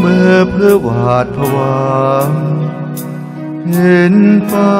เมอเพื่อหวาดผวาเห็นฟ้า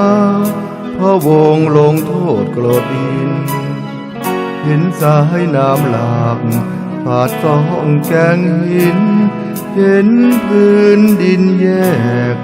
พระวงลงโทษโกรธดิน เห็นสายน้ำหลากผาดสองแกงหิน เห็นพื้นดินแยก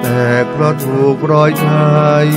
แต่เพราะถูกรอยไทย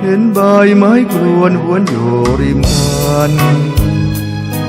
เห็นใบไม้กรวนหวนอยู่ริมทาน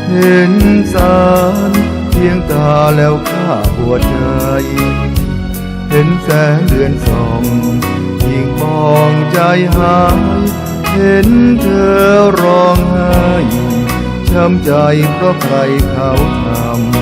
เห็นสาร พียงตาแล้วข้าหัวใจ เห็นแสงเดือนส่องยิ่งมองใจหาย เห็นเธอร้องไห้ช้ำใจเพราะใครเขาทำ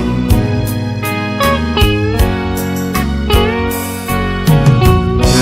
เธ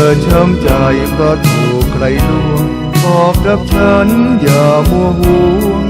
อช้ำใจเพราะถูกใครลวงบอกกับฉันอย่ามัวห่วง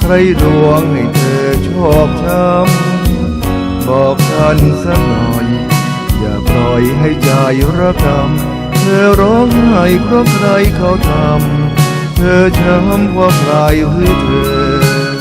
ใครลวงให้เธอ ชอบช้ำบอกฉันสักหน่อย อย่าปล่อยให้ใจระกำเธอร้องไห้เพราะใครเขาทำ เธอช้ำเพราะใครหรือเธอ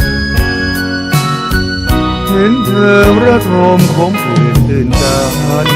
เห็นเธอระทมขมขื่นตื่นตาหัน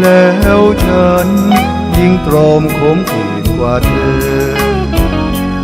แล้วฉันยิ่งตรอมขมขื่นกว่าเธอ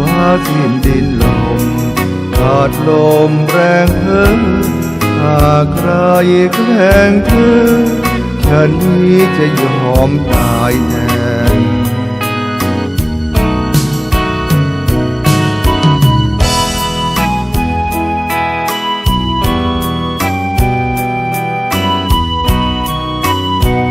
ว่าสิ้นดินลมาดลมแรงเธอหากใครแกล้งเธอ ฉันนี้จะยอมตายแทน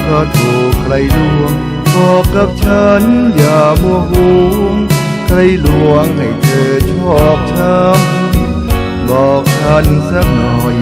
เพราะถูกใครลวงบอกกับฉันอย่ามัวห่วงใครลวงให้เธอชอบช้ำบอกฉันสักหน่อย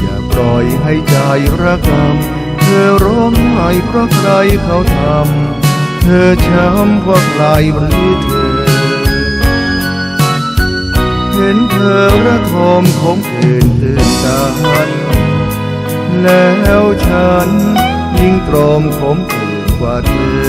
อย่าปล่อยให้ใจระกำเธอร้องไห้เพราะใครเขาทำเธอช้ำเพราะใครหรือเธอ เห็นเธอระทมขมขื่นตื่นตาหันแล้วฉัน ยิ่งตรมขมขื่นกว่าเธอ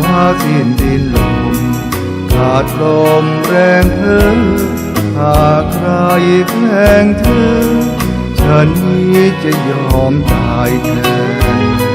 ว่าสิ้นดินลมขาดลมแรงเธอหากใครแกล้งเธอ ฉันนี้จะยอมตายแทน